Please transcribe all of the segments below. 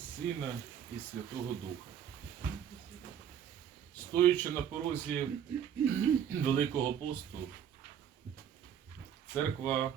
Сина і Святого Духа. Стоючи на порозі Великого посту, церква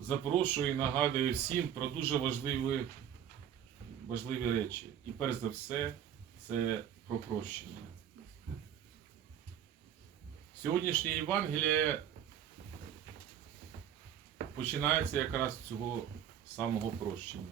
запрошує і нагадує всім про дуже важливі, важливі речі. І перш за все, це про прощення. Сьогоднішнє Євангеліє починається якраз з цього самого прощення.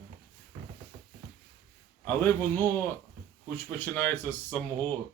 Але воно, хоч починається з самого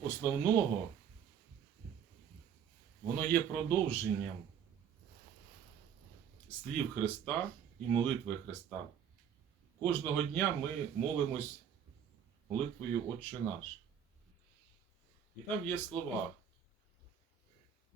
основного, воно є продовженням слів Христа і молитви Христа. Кожного дня ми молимось молитвою Отче наш. І там є слова.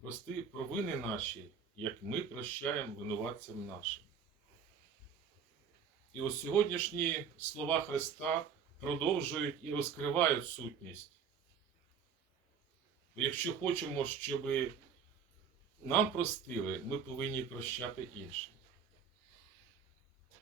Прости провини наші, як ми прощаємо винуватцям нашим. І ось сьогоднішні слова Христа продовжують і розкривають сутність. Якщо хочемо, щоб нам простили, ми повинні прощати іншим.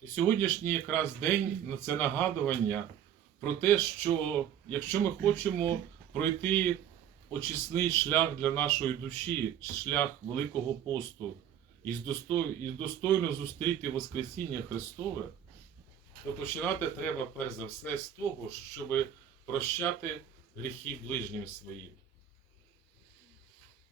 І сьогоднішній якраз день це нагадування про те, що якщо ми хочемо пройти очисний шлях для нашої душі, шлях Великого посту, і достойно зустріти Воскресіння Христове, то починати треба перш за все з того, щоб прощати гріхи ближнім своїм.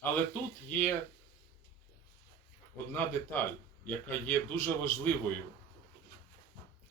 Але тут є одна деталь, яка є дуже важливою.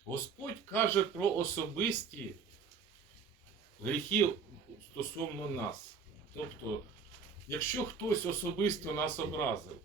Господь каже про особисті гріхи стосовно нас. Тобто, якщо хтось особисто нас образив,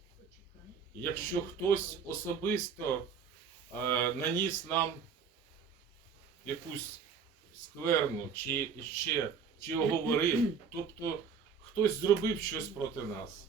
якщо хтось особисто е, наніс нам якусь скверну, чи ще, чи оговорив, тобто хтось зробив щось проти нас,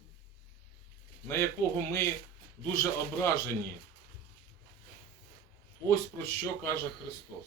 на якого ми дуже ображені. Ось про що каже Христос.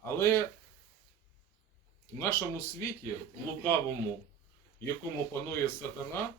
Але в нашому світі, лукавому, якому панує сатана,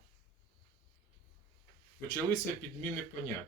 почалися підміни понять.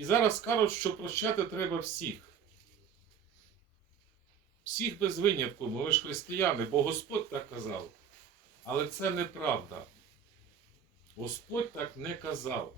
І зараз кажуть, що прощати треба всіх. Всіх без винятку, бо ви ж християни, бо Господь так казав. Але це неправда. Господь так не казав.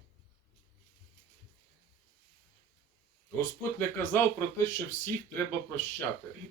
Господь не казав про те, що всіх треба прощати.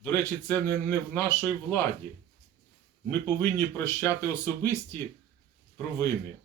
До речі, це не, не в нашій владі. Ми повинні прощати особисті провини,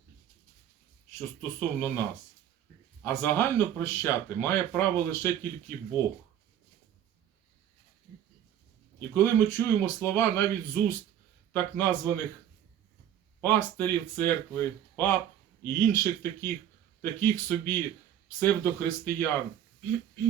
що стосовно нас. А загально прощати має право лише тільки Бог. І коли ми чуємо слова навіть з уст так названих пастирів церкви, пап і інших таких, таких собі псевдохристиян,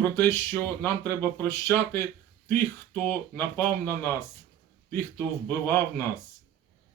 про те, що нам треба прощати тих, хто напав на нас, тих, хто вбивав нас,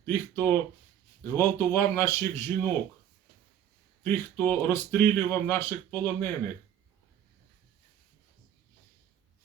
тих, хто гвалтував наших жінок, тих, хто розстрілював наших полонених,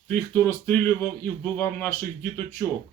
тих, хто розстрілював і вбивав наших діточок.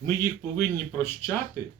Ми їх повинні прощати.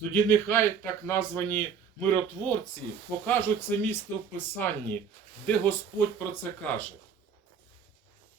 Тоді нехай так названі миротворці покажуть це місце в Писанні, де Господь про це каже.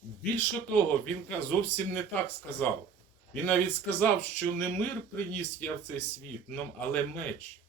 Більше того, він зовсім не так сказав. Він навіть сказав, що не мир приніс я в цей світ, але меч.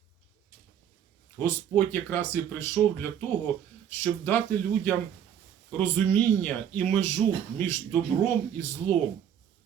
Господь якраз і прийшов для того, щоб дати людям розуміння і межу між добром і злом,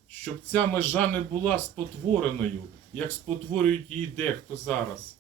щоб ця межа не була спотвореною, як спотворюють її дехто зараз.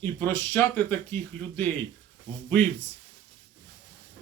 І прощати таких людей, вбивць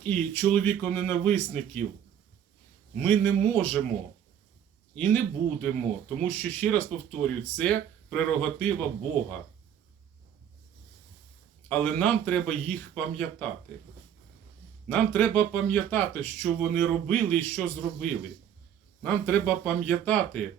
і чоловіконенависників ми не можемо і не будемо, тому що, ще раз повторюю, це прерогатива Бога. Але нам треба їх пам'ятати. Нам треба пам'ятати, що вони робили і що зробили. Нам треба пам'ятати,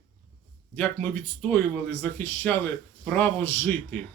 як ми відстоювали, захищали право жити,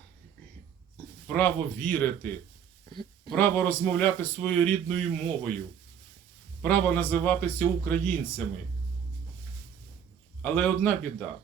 право вірити, право розмовляти своєю рідною мовою, право називатися українцями. Але одна біда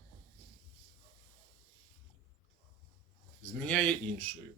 зміняє іншою.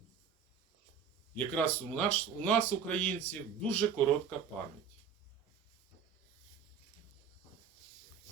Якраз у нас, у нас, українців, дуже коротка пам'ять.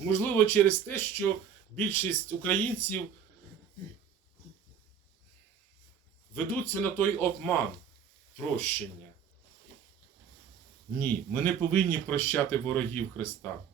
Можливо, через те, що більшість українців ведуться на той обман прощення. Ні, ми не повинні прощати ворогів Христа.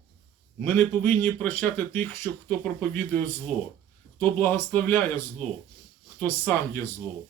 Ми не повинні прощати тих, що, хто проповідує зло, хто благословляє зло, хто сам є зло.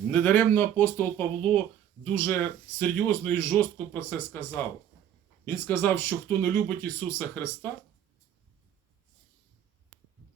Недаремно апостол Павло дуже серйозно і жорстко про це сказав. Він сказав, що хто не любить Ісуса Христа,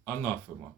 анафема.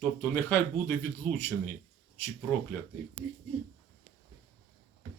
Тобто нехай буде відлучений чи проклятий.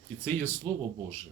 І це є Слово Боже.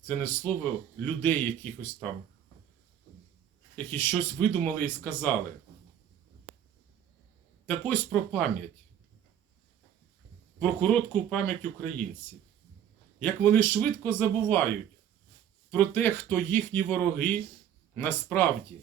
Це не слово людей якихось там, які щось видумали і сказали. Так ось про пам'ять. Про коротку пам'ять українців. Як вони швидко забувають про те, хто їхні вороги насправді.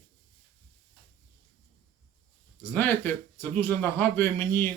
Знаєте, це дуже нагадує мені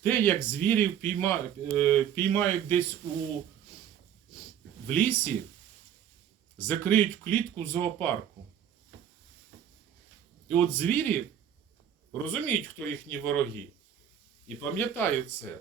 те, як звірів е, піймають десь у, в лісі, закриють клітку зоопарку. І от звірі розуміють, хто їхні вороги. І пам'ятають це,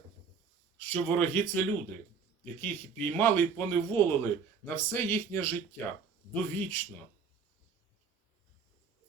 що вороги це люди, яких піймали і поневолили на все їхнє життя довічно.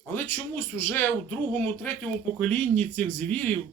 Але чомусь уже у другому, третьому поколінні цих звірів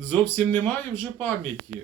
зовсім немає вже пам'яті.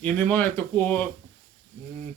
І немає такого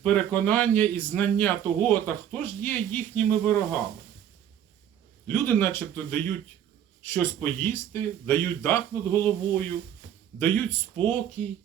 переконання і знання того, та хто ж є їхніми ворогами. Люди, начебто, дають щось поїсти, дають дах над головою, дають спокій,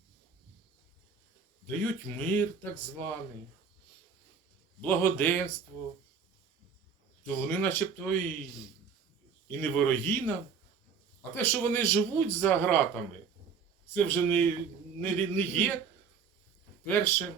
дають мир так званий, благоденство. То вони начебто і, і не вороги нам. А те, що вони живуть за гратами, це вже не, не, не є першим,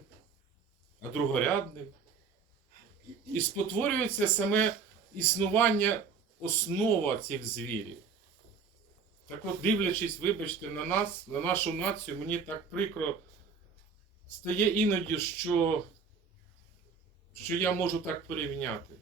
а другорядним. І спотворюється саме існування основа цих звірів. Так от, дивлячись, вибачте, на нас, на нашу націю, мені так прикро стає іноді, що, що я можу так порівняти.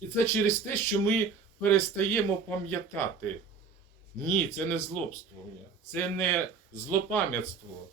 І це через те, що ми перестаємо пам'ятати. Ні, це не злобствування, це не злопам'ятство.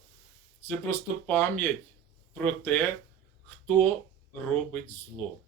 Це просто пам'ять про те, хто робить зло.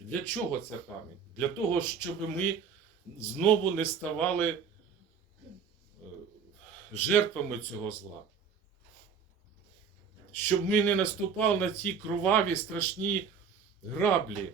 Для чого ця пам'ять? Для того, щоб ми знову не ставали жертвами цього зла. Щоб ми не наступали на ці кроваві страшні граблі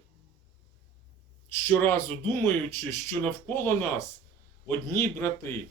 щоразу думаючи, що навколо нас одні брати,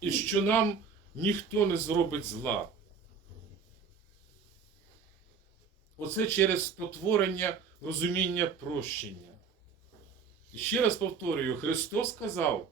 і що нам ніхто не зробить зла. Оце через спотворення розуміння прощення. І ще раз повторюю, Христос сказав,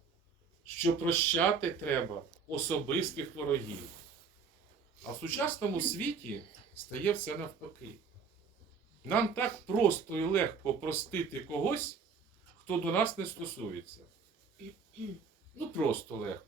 що прощати треба особистих ворогів. А в сучасному світі стає все навпаки. Нам так просто і легко простити когось, хто до нас не стосується. Ну, просто легко.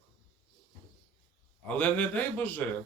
Але не дай Боже,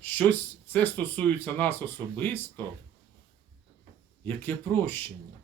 щось це стосується нас особисто, яке прощення.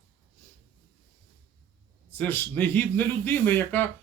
Це ж негідна людина, яка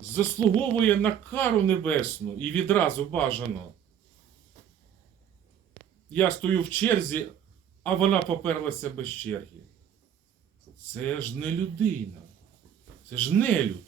заслуговує на кару небесну і відразу бажано. Я стою в черзі, а вона поперлася без черги. Це ж не людина. Це ж нелюд.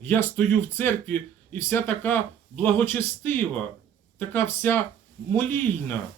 Я стою в церкві і вся така благочестива, така вся молільна.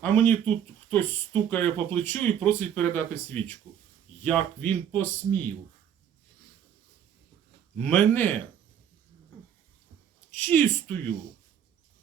А мені тут хтось стукає по плечу і просить передати свічку. Як він посмів? Мене чистою,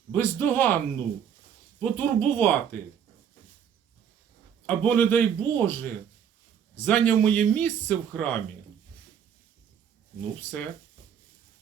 бездоганну потурбувати. Або, не дай Боже, зайняв моє місце в храмі. Ну, все.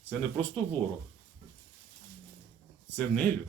Це не просто ворог. Це нелюд.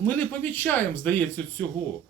Ми не помічаємо, здається, цього.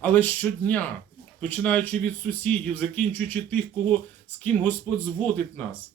Але щодня починаючи від сусідів, закінчуючи тих, кого, з ким Господь зводить нас.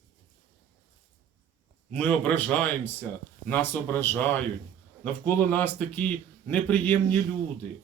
Ми ображаємося, нас ображають. Навколо нас такі неприємні люди.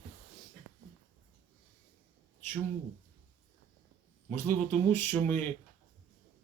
Чому? Можливо, тому що ми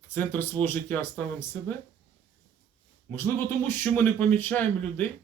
в центр свого життя ставимо себе? Можливо, тому що ми не помічаємо людей?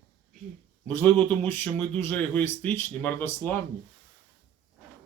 Можливо, тому що ми дуже егоїстичні, марнославні,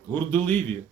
горделиві,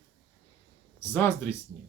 заздрісні.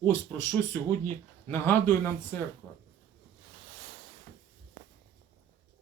Ось про що сьогодні нагадує нам церква.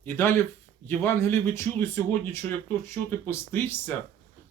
І далі в Євангелії ви чули сьогодні, що якщо ти постишся,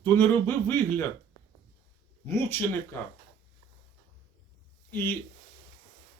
то не роби вигляд мученика і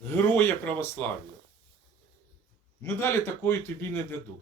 героя православ'я. Медалі такої тобі не дадуть.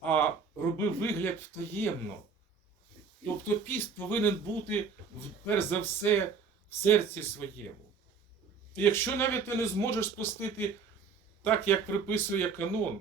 А роби вигляд втаємно. Тобто піст повинен бути перш за все в серці своєму. І якщо навіть ти не зможеш спустити так, як приписує канон,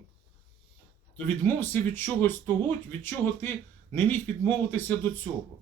то відмовся від чогось того, від чого ти не міг відмовитися до цього.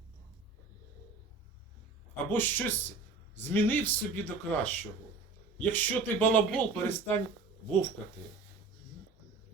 Або щось змінив собі до кращого. Якщо ти балабол, перестань вовкати.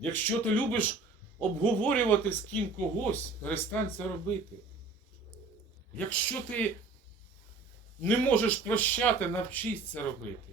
Якщо ти любиш обговорювати з ким когось, перестань це робити. Якщо ти не можеш прощати, навчись це робити.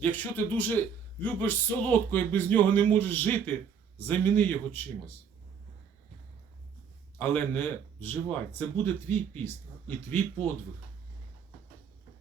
Якщо ти дуже любиш солодко і без нього не можеш жити, заміни його чимось. Але не вживай. Це буде твій піст і твій подвиг.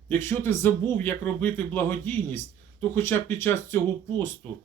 Якщо ти забув, як робити благодійність, то хоча б під час цього посту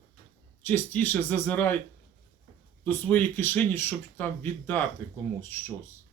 частіше зазирай до своєї кишені, щоб там віддати комусь щось.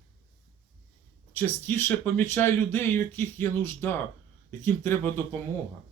Частіше помічай людей, у яких є нужда, яким треба допомога.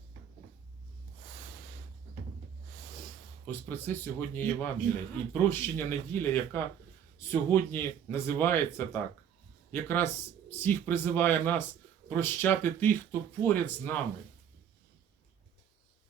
Ось про це сьогодні Євангелія. І прощення неділя, яка сьогодні називається так, якраз всіх призиває нас прощати тих, хто поряд з нами.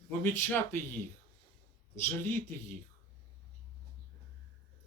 Помічати їх, жаліти їх.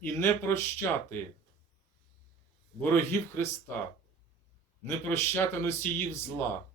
І не прощати ворогів Христа, не прощати носіїв зла,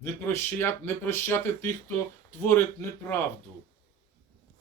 не прощати, не прощати тих, хто творить неправду.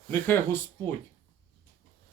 Нехай Господь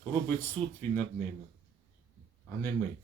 робить суд твій над ними, а не ми.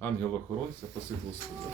Ангел-охоронця, посить Господа.